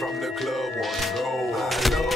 from the club want to go? I know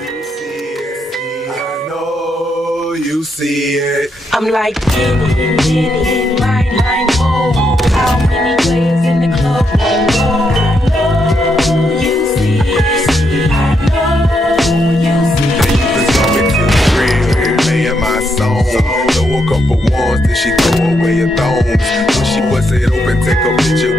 you see it. I know you see it. I'm like Jenny, Jenny, mine, mine, oh.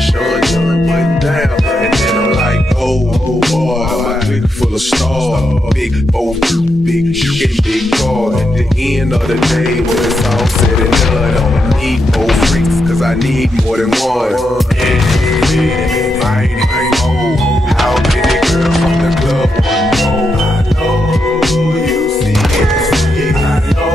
Swan, Sean, John, down. And then I'm like, oh, oh boy, my clique full of stars. Big boat, big you get big car. At the end of the day, when it's all said and done, I'ma need more freaks, cause I need more than one. I ain't ain't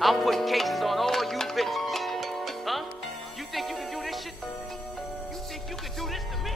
I'm putting cases on all you bitches. Huh? You think you can do this shit? You think you can do this to me?